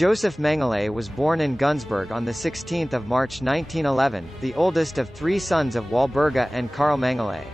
Josef Mengele was born in Günzburg on 16 March 1911, the oldest of three sons of Walburga and Karl Mengele.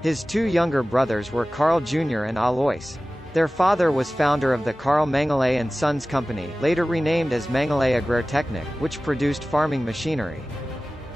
His two younger brothers were Karl Jr. and Alois. Their father was founder of the Karl Mengele and Sons Company, later renamed as Mengele Agrartechnik, which produced farming machinery.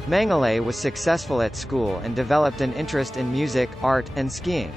Mengele was successful at school and developed an interest in music, art, and skiing.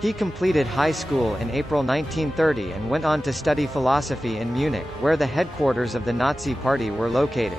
He completed high school in April 1930 and went on to study philosophy in Munich, where the headquarters of the Nazi Party were located.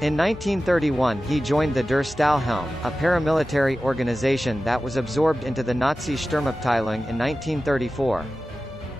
In 1931 he joined the Der Stahlhelm, a paramilitary organization that was absorbed into the Nazi Sturmabteilung in 1934.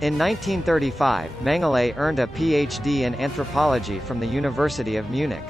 In 1935, Mengele earned a Ph.D. in anthropology from the University of Munich.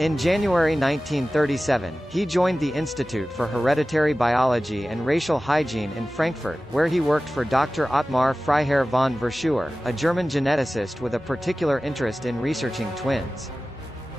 In January 1937, he joined the Institute for Hereditary Biology and Racial Hygiene in Frankfurt, where he worked for Dr. Otmar Freiherr von Verschuer, a German geneticist with a particular interest in researching twins.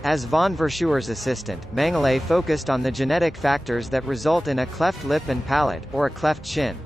As von Verschuer's assistant, Mengele focused on the genetic factors that result in a cleft lip and palate, or a cleft chin.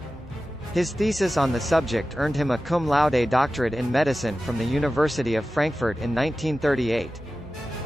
His thesis on the subject earned him a cum laude doctorate in medicine from the University of Frankfurt in 1938.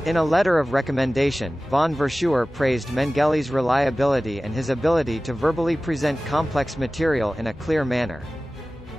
In a letter of recommendation, von Verschuer praised Mengele's reliability and his ability to verbally present complex material in a clear manner.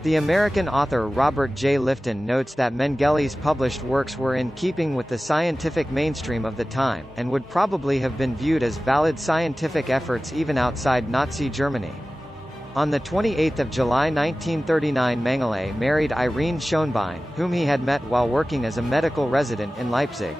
The American author Robert J. Lifton notes that Mengele's published works were in keeping with the scientific mainstream of the time, and would probably have been viewed as valid scientific efforts even outside Nazi Germany. On 28 July 1939 Mengele married Irene Schonbein, whom he had met while working as a medical resident in Leipzig.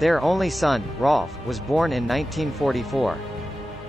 Their only son, Rolf, was born in 1944.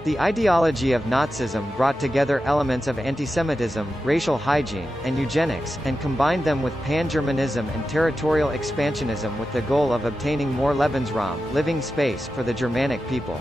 The ideology of Nazism brought together elements of antisemitism, racial hygiene, and eugenics, and combined them with pan-Germanism and territorial expansionism with the goal of obtaining more Lebensraum living space for the Germanic people.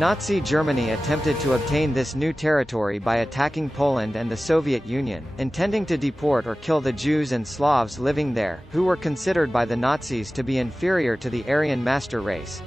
Nazi Germany attempted to obtain this new territory by attacking Poland and the Soviet Union, intending to deport or kill the Jews and Slavs living there, who were considered by the Nazis to be inferior to the Aryan master race.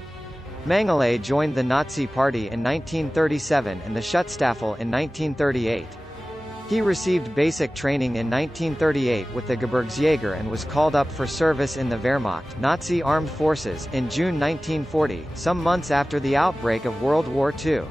Mengele joined the Nazi Party in 1937 and the Schutzstaffel in 1938. He received basic training in 1938 with the Gebirgsjäger and was called up for service in the Wehrmacht Nazi armed forces in June 1940, some months after the outbreak of World War II.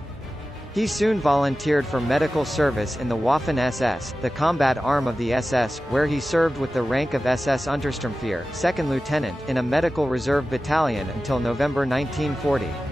He soon volunteered for medical service in the Waffen-SS, the combat arm of the SS, where he served with the rank of SS Untersturmführer, second lieutenant, in a medical reserve battalion until November 1940.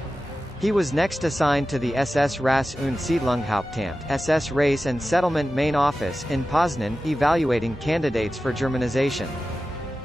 He was next assigned to the SS Rass- und Siedlungshauptamt SS Race and Settlement Main Office in Poznan, evaluating candidates for Germanization.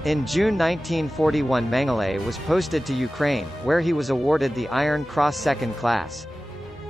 In June 1941 Mengele was posted to Ukraine, where he was awarded the Iron Cross Second Class.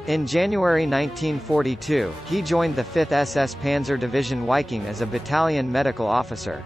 In January 1942, he joined the 5th SS Panzer Division Viking as a battalion medical officer.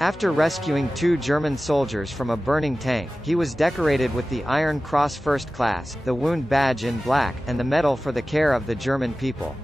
After rescuing two German soldiers from a burning tank, he was decorated with the Iron Cross First Class, the Wound Badge in black, and the Medal for the Care of the German People.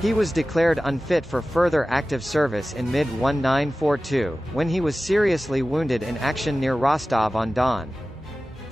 He was declared unfit for further active service in mid-1942, when he was seriously wounded in action near Rostov-on-Don.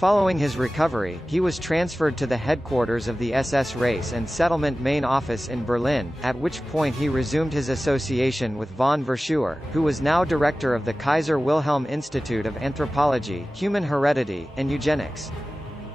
Following his recovery, he was transferred to the headquarters of the SS Race and Settlement main office in Berlin, at which point he resumed his association with von Verschuer, who was now director of the Kaiser Wilhelm Institute of Anthropology, Human Heredity, and Eugenics.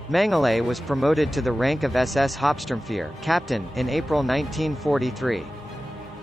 Mengele was promoted to the rank of SS Hauptsturmführer captain in April 1943.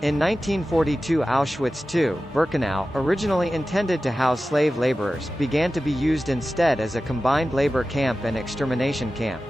In 1942 Auschwitz II, Birkenau, originally intended to house slave laborers, began to be used instead as a combined labor camp and extermination camp.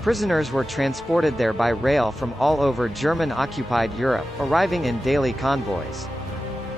Prisoners were transported there by rail from all over German-occupied Europe, arriving in daily convoys.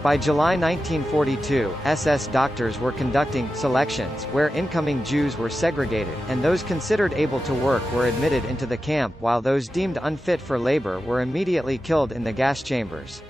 By July 1942, SS doctors were conducting selections where incoming Jews were segregated, and those considered able to work were admitted into the camp while those deemed unfit for labor were immediately killed in the gas chambers.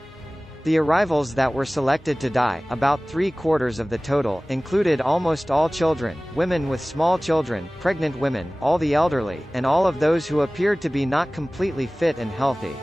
The arrivals that were selected to die, about three-quarters of the total, included almost all children, women with small children, pregnant women, all the elderly, and all of those who appeared to be not completely fit and healthy.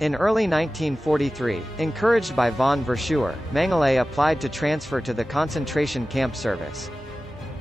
In early 1943, encouraged by von Verschuer, Mengele applied to transfer to the concentration camp service.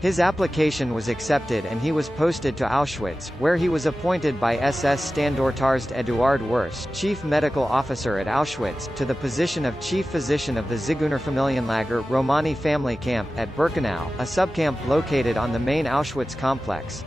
His application was accepted and he was posted to Auschwitz, where he was appointed by SS Standortarzt Eduard Wirths, chief medical officer at Auschwitz, to the position of chief physician of the Zigeunerfamilienlager Romani family camp, at Birkenau, a subcamp located on the main Auschwitz complex.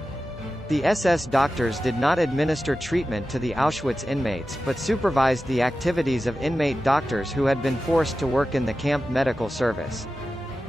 The SS doctors did not administer treatment to the Auschwitz inmates, but supervised the activities of inmate doctors who had been forced to work in the camp medical service.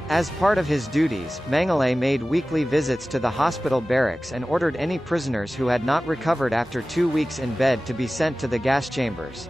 As part of his duties, Mengele made weekly visits to the hospital barracks and ordered any prisoners who had not recovered after two weeks in bed to be sent to the gas chambers.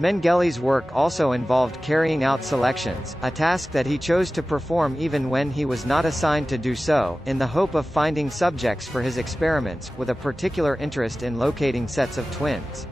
Mengele's work also involved carrying out selections, a task that he chose to perform even when he was not assigned to do so, in the hope of finding subjects for his experiments, with a particular interest in locating sets of twins.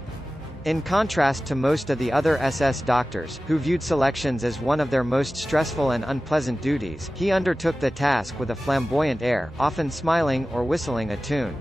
In contrast to most of the other SS doctors, who viewed selections as one of their most stressful and unpleasant duties, he undertook the task with a flamboyant air, often smiling or whistling a tune.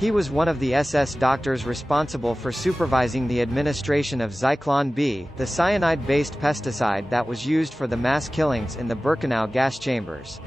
He was one of the SS doctors responsible for supervising the administration of Zyklon B, the cyanide-based pesticide that was used for the mass killings in the Birkenau gas chambers.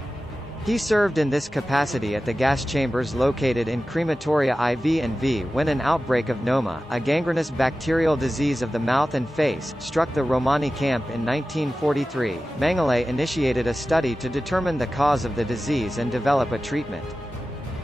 He served in this capacity at the gas chambers located in crematoria IV and V when an outbreak of NOMA, a gangrenous bacterial disease of the mouth and face, struck the Romani camp in 1943. Mengele initiated a study to determine the cause of the disease and develop a treatment.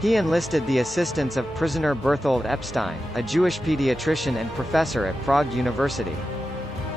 He enlisted the assistance of prisoner Berthold Epstein, a Jewish pediatrician and professor at Prague University.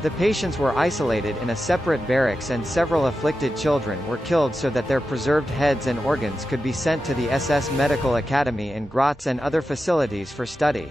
The patients were isolated in a separate barracks and several afflicted children were killed so that their preserved heads and organs could be sent to the SS Medical Academy in Graz and other facilities for study.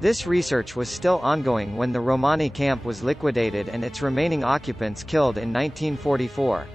This research was still ongoing when the Romani camp was liquidated and its remaining occupants killed in 1944.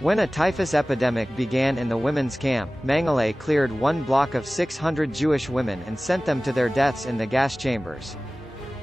When a typhus epidemic began in the women's camp, Mengele cleared one block of 600 Jewish women and sent them to their deaths in the gas chambers.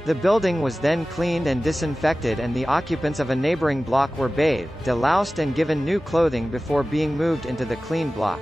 The building was then cleaned and disinfected and the occupants of a neighboring block were bathed, deloused and given new clothing before being moved into the clean block.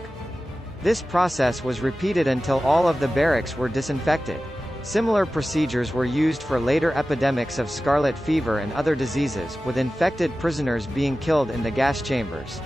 This process was repeated until all of the barracks were disinfected. Similar procedures were used for later epidemics of scarlet fever and other diseases, with infected prisoners being killed in the gas chambers.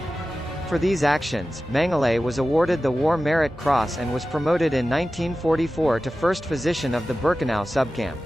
For these actions, Mengele was awarded the War Merit Cross and was promoted in 1944 to first physician of the Birkenau subcamp.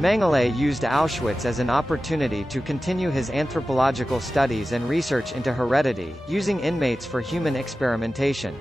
Mengele used Auschwitz as an opportunity to continue his anthropological studies and research into heredity, using inmates for human experimentation.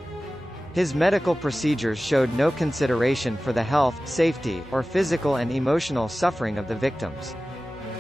His medical procedures showed no consideration for the health, safety, or physical and emotional suffering of the victims.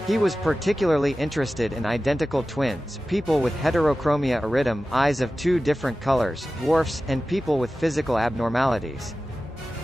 He was particularly interested in identical twins, people with heterochromia iridum, eyes of two different colors, dwarfs, and people with physical abnormalities.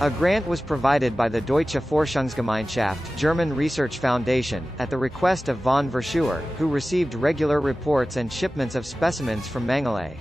A grant was provided by the Deutsche Forschungsgemeinschaft German Research Foundation, at the request of von Verschuer, who received regular reports and shipments of specimens from Mengele.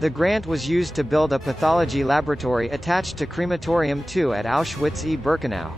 The grant was used to build a pathology laboratory attached to Crematorium II at Auschwitz-Birkenau.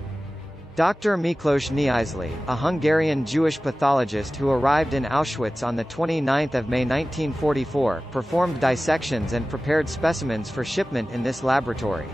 Dr. Miklos Nyiszli, a Hungarian Jewish pathologist who arrived in Auschwitz on 29 May 1944, performed dissections and prepared specimens for shipment in this laboratory.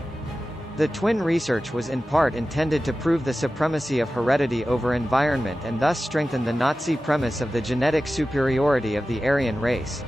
The twin research was in part intended to prove the supremacy of heredity over environment and thus strengthen the Nazi premise of the genetic superiority of the Aryan race.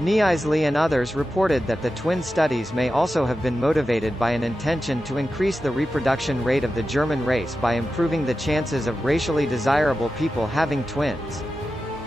Nyiszli and others reported that the twin studies may also have been motivated by an intention to increase the reproduction rate of the German race by improving the chances of racially desirable people having twins.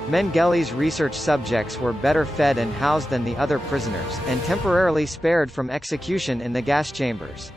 Mengele's research subjects were better fed and housed than the other prisoners, and temporarily spared from execution in the gas chambers.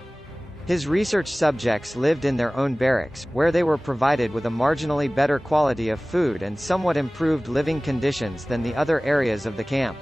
His research subjects lived in their own barracks, where they were provided with a marginally better quality of food and somewhat improved living conditions than the other areas of the camp.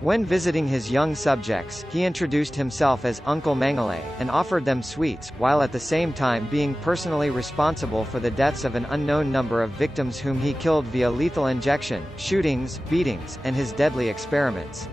When visiting his young subjects, he introduced himself as Uncle Mengele, and offered them sweets, while at the same time being personally responsible for the deaths of an unknown number of victims whom he killed via lethal injection, shootings, beatings, and his deadly experiments.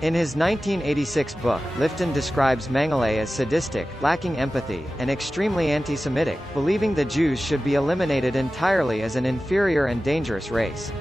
In his 1986 book, Lifton describes Mengele as sadistic, lacking empathy, and extremely anti-Semitic, believing the Jews should be eliminated entirely as an inferior and dangerous race.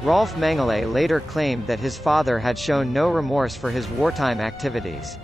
Rolf Mengele later claimed that his father had shown no remorse for his wartime activities.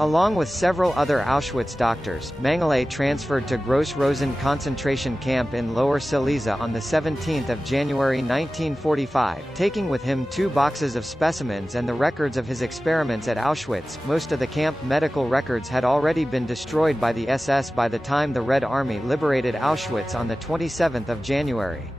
Along with several other Auschwitz doctors, Mengele transferred to Gross-Rosen concentration camp in Lower Silesia on 17 January 1945, taking with him two boxes of specimens and the records of his experiments at Auschwitz. Most of the camp medical records had already been destroyed by the SS by the time the Red Army liberated Auschwitz on 27 January.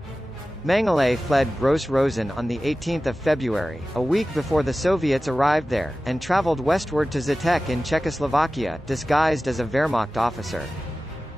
Mengele fled Gross-Rosen on 18 February, a week before the Soviets arrived there, and traveled westward to Žatec in Czechoslovakia, disguised as a Wehrmacht officer.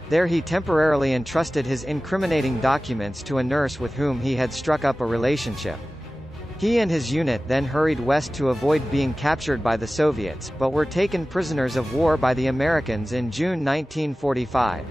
There he temporarily entrusted his incriminating documents to a nurse with whom he had struck up a relationship. He and his unit then hurried west to avoid being captured by the Soviets, but were taken prisoners of war by the Americans in June 1945.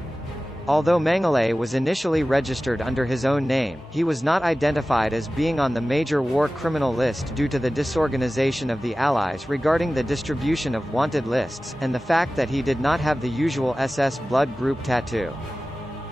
Although Mengele was initially registered under his own name, he was not identified as being on the major war criminal list due to the disorganization of the Allies regarding the distribution of wanted lists, and the fact that he did not have the usual SS blood group tattoo.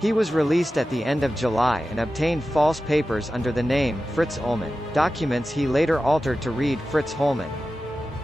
He was released at the end of July and obtained false papers under the name Fritz Ullmann, documents he later altered to read Fritz Hollmann.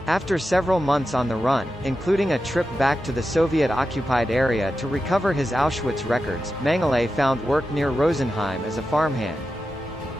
After several months on the run, including a trip back to the Soviet-occupied area to recover his Auschwitz records, Mengele found work near Rosenheim as a farmhand.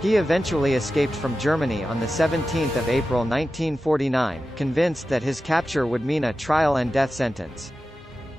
He eventually escaped from Germany on 17 April 1949, convinced that his capture would mean a trial and death sentence.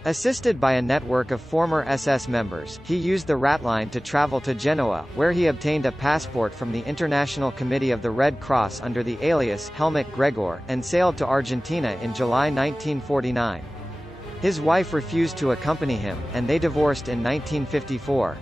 Assisted by a network of former SS members, he used the Ratline to travel to Genoa, where he obtained a passport from the International Committee of the Red Cross under the alias Helmut Gregor, and sailed to Argentina in July 1949. His wife refused to accompany him, and they divorced in 1954.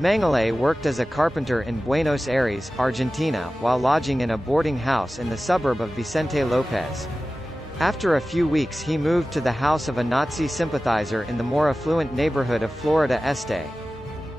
Mengele worked as a carpenter in Buenos Aires, Argentina, while lodging in a boarding house in the suburb of Vicente Lopez. After a few weeks he moved to the house of a Nazi sympathizer in the more affluent neighborhood of Florida Este.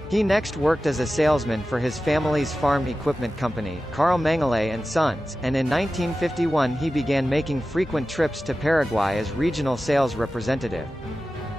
He next worked as a salesman for his family's farm equipment company, Karl Mengele and Sons, and in 1951 he began making frequent trips to Paraguay as regional sales representative.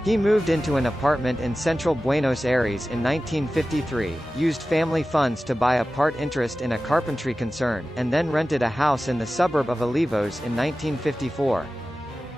He moved into an apartment in central Buenos Aires in 1953, used family funds to buy a part interest in a carpentry concern, and then rented a house in the suburb of Olivos in 1954.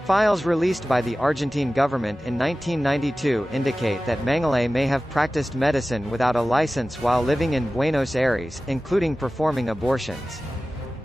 Files released by the Argentine government in 1992 indicate that Mengele may have practiced medicine without a license while living in Buenos Aires, including performing abortions.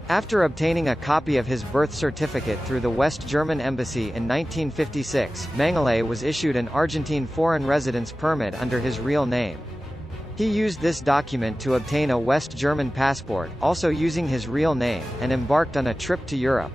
After obtaining a copy of his birth certificate through the West German embassy in 1956, Mengele was issued an Argentine foreign residence permit under his real name. He used this document to obtain a West German passport, also using his real name, and embarked on a trip to Europe.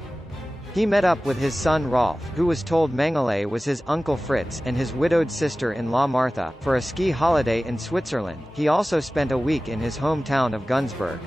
He met up with his son Rolf, who was told Mengele was his uncle Fritz, and his widowed sister-in-law Martha, for a ski holiday in Switzerland. He also spent a week in his hometown of Günzburg.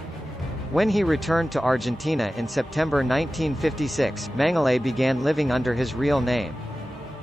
When he returned to Argentina in September 1956, Mengele began living under his real name.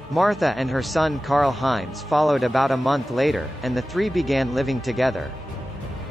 Martha and her son Karl Heinz followed about a month later, and the three began living together.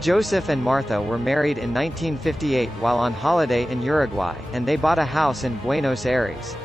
Josef and Martha were married in 1958 while on holiday in Uruguay, and they bought a house in Buenos Aires.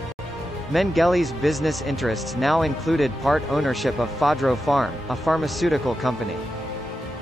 Mengele's business interests now included part ownership of Fadro Farm, a pharmaceutical company.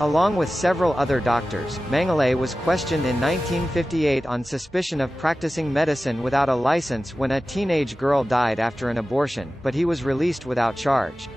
Along with several other doctors, Mengele was questioned in 1958 on suspicion of practicing medicine without a license when a teenage girl died after an abortion, but he was released without charge.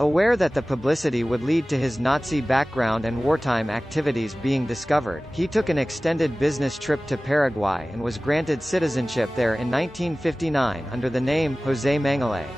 Aware that the publicity would lead to his Nazi background and wartime activities being discovered, he took an extended business trip to Paraguay and was granted citizenship there in 1959 under the name José Mengele.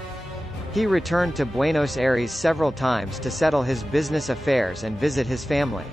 He returned to Buenos Aires several times to settle his business affairs and visit his family.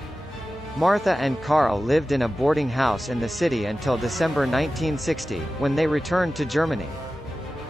Martha and Karl lived in a boarding house in the city until December 1960, when they returned to Germany.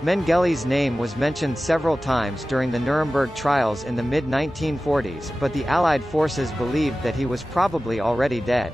Mengele's name was mentioned several times during the Nuremberg trials in the mid-1940s, but the Allied forces believed that he was probably already dead.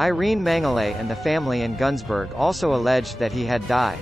Irene Mengele and the family in Günzburg also alleged that he had died.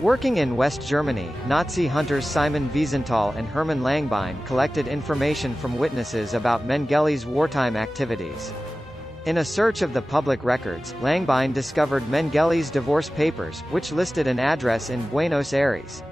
Working in West Germany, Nazi hunters Simon Wiesenthal and Hermann Langbein collected information from witnesses about Mengele's wartime activities. In a search of the public records, Langbein discovered Mengele's divorce papers, which listed an address in Buenos Aires.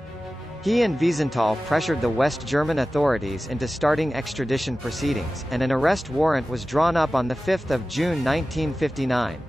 He and Wiesenthal pressured the West German authorities into starting extradition proceedings, and an arrest warrant was drawn up on 5 June 1959.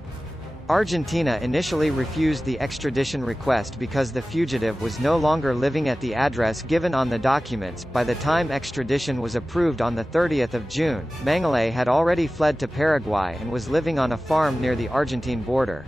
Argentina initially refused the extradition request because the fugitive was no longer living at the address given on the documents. By the time extradition was approved on 30 June, Mengele had already fled to Paraguay and was living on a farm near the Argentine border.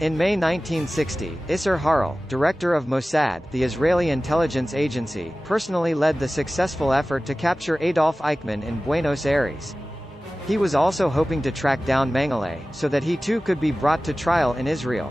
In May 1960, Isser Harel, director of Mossad, the Israeli intelligence agency, personally led the successful effort to capture Adolf Eichmann in Buenos Aires. He was also hoping to track down Mengele, so that he too could be brought to trial in Israel.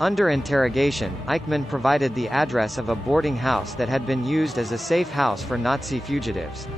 Under interrogation, Eichmann provided the address of a boarding house that had been used as a safe house for Nazi fugitives.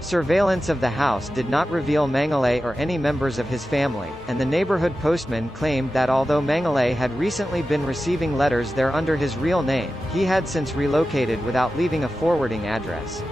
Surveillance of the house did not reveal Mengele or any members of his family, and the neighborhood postman claimed that although Mengele had recently been receiving letters there under his real name, he had since relocated without leaving a forwarding address.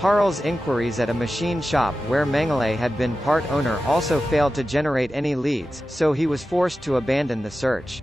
Harel's inquiries at a machine shop where Mengele had been part owner also failed to generate any leads, so he was forced to abandon the search.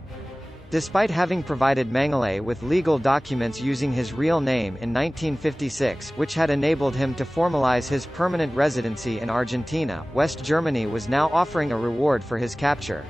Despite having provided Mengele with legal documents using his real name in 1956 which had enabled him to formalize his permanent residency in Argentina, West Germany was now offering a reward for his capture.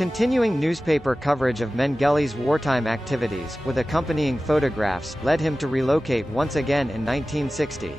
Continuing newspaper coverage of Mengele's wartime activities, with accompanying photographs, led him to relocate once again in 1960.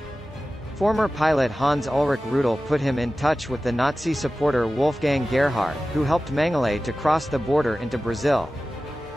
Former pilot Hans Ulrich Rudel put him in touch with the Nazi supporter Wolfgang Gerhard, who helped Mengele to cross the border into Brazil.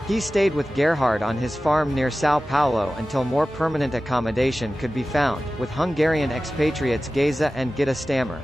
He stayed with Gerhard on his farm near São Paulo until more permanent accommodation could be found, with Hungarian expatriates Geza and Gitta Stammer.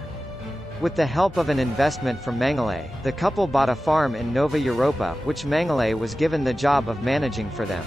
With the help of an investment from Mengele, the couple bought a farm in Nova Europa, which Mengele was given the job of managing for them.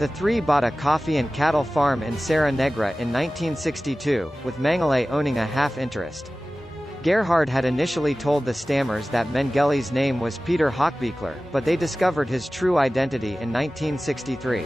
The three bought a coffee and cattle farm in Serra Negra in 1962, with Mengele owning a half interest. Gerhard had initially told the Stammers that Mengele's name was Peter Hochbichler, but they discovered his true identity in 1963.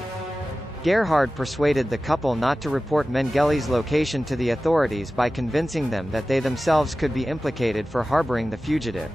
Gerhard persuaded the couple not to report Mengele's location to the authorities by convincing them that they themselves could be implicated for harboring the fugitive.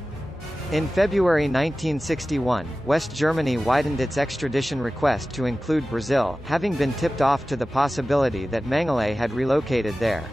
In February 1961, West Germany widened its extradition request to include Brazil, having been tipped off to the possibility that Mengele had relocated there.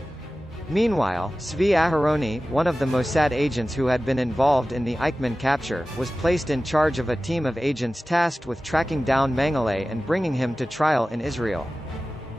Meanwhile, Zvi Aharoni, one of the Mossad agents who had been involved in the Eichmann capture, was placed in charge of a team of agents tasked with tracking down Mengele and bringing him to trial in Israel.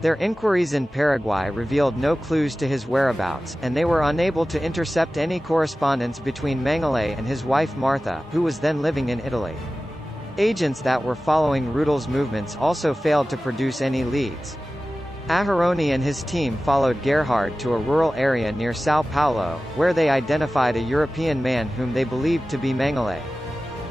Their inquiries in Paraguay revealed no clues to his whereabouts, and they were unable to intercept any correspondence between Mengele and his wife Martha, who was then living in Italy. Agents that were following Rudel's movements also failed to produce any leads. Aharoni and his team followed Gerhard to a rural area near São Paulo, where they identified a European man whom they believed to be Mengele.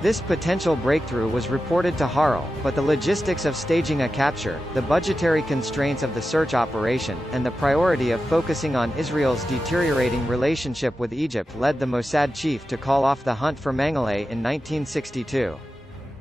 This potential breakthrough was reported to Harel, but the logistics of staging a capture, the budgetary constraints of the search operation, and the priority of focusing on Israel's deteriorating relationship with Egypt led the Mossad chief to call off the hunt for Mengele in 1962.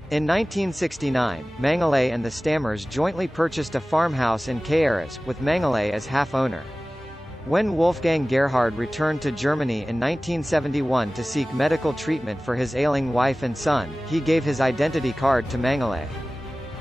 In 1969, Mengele and the Stammers jointly purchased a farmhouse in Caieiras, with Mengele as half-owner. When Wolfgang Gerhard returned to Germany in 1971 to seek medical treatment for his ailing wife and son, he gave his identity card to Mengele.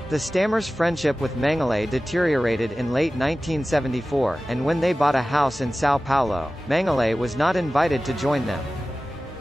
The Stammers' friendship with Mengele deteriorated in late 1974, and when they bought a house in São Paulo, Mengele was not invited to join them.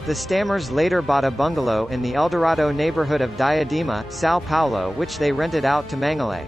The Stammers later bought a bungalow in the Eldorado neighborhood of Diadema, São Paulo which they rented out to Mengele.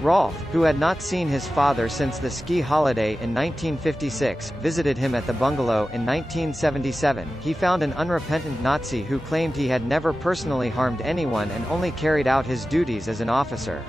Rolf, who had not seen his father since the ski holiday in 1956, visited him at the bungalow in 1977. He found an unrepentant Nazi who claimed he had never personally harmed anyone and only carried out his duties as an officer.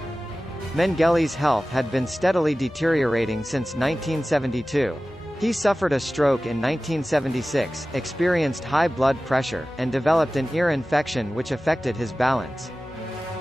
Mengele's health had been steadily deteriorating since 1972. He suffered a stroke in 1976, experienced high blood pressure, and developed an ear infection which affected his balance.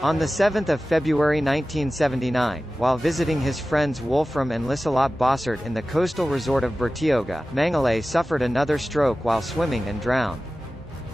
On 7 February 1979, while visiting his friends Wolfram and Liselott Bossert in the coastal resort of Bertioga, Mengele suffered another stroke while swimming and drowned.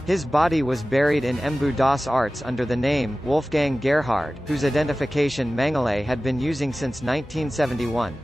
His body was buried in Embu das Artes under the name, Wolfgang Gerhard, whose identification Mengele had been using since 1971.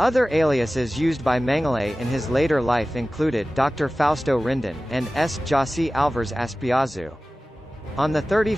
Other aliases used by Mengele in his later life included Dr. Fausto Rindon, and S. José Alvares Aspiazu. On 31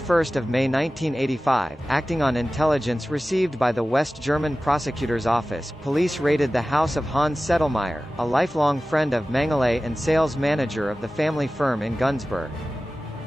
May 1985, acting on intelligence received by the West German Prosecutor's Office, police raided the house of Hans Sedlmayr, a lifelong friend of Mengele and sales manager of the family firm in Günzburg.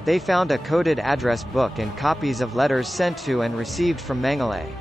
they found a coded address book and copies of letters sent to and received from Mengele.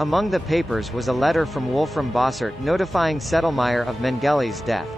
Among the papers was a letter from Wolfram Bossert notifying Sedlmayr of Mengele's death.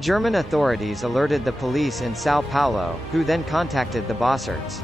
German authorities alerted the police in Sao Paulo, who then contacted the Bosserts.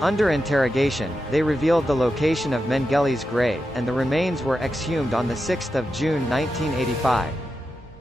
Under interrogation, they revealed the location of Mengele's grave, and the remains were exhumed on 6 June 1985.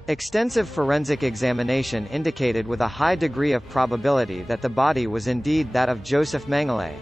Extensive forensic examination indicated with a high degree of probability that the body was indeed that of Josef Mengele.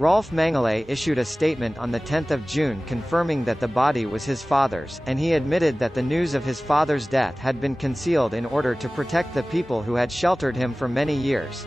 Rolf Mengele issued a statement on 10 June confirming that the body was his father's, and he admitted that the news of his father's death had been concealed in order to protect the people who had sheltered him for many years.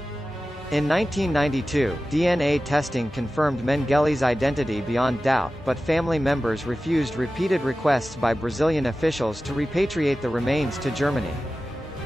In 1992, DNA testing confirmed Mengele's identity beyond doubt, but family members refused repeated requests by Brazilian officials to repatriate the remains to Germany.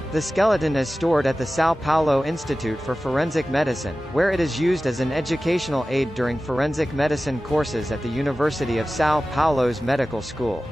The skeleton is stored at the São Paulo Institute for Forensic Medicine, where it is used as an educational aid during forensic medicine courses at the University of São Paulo's medical school.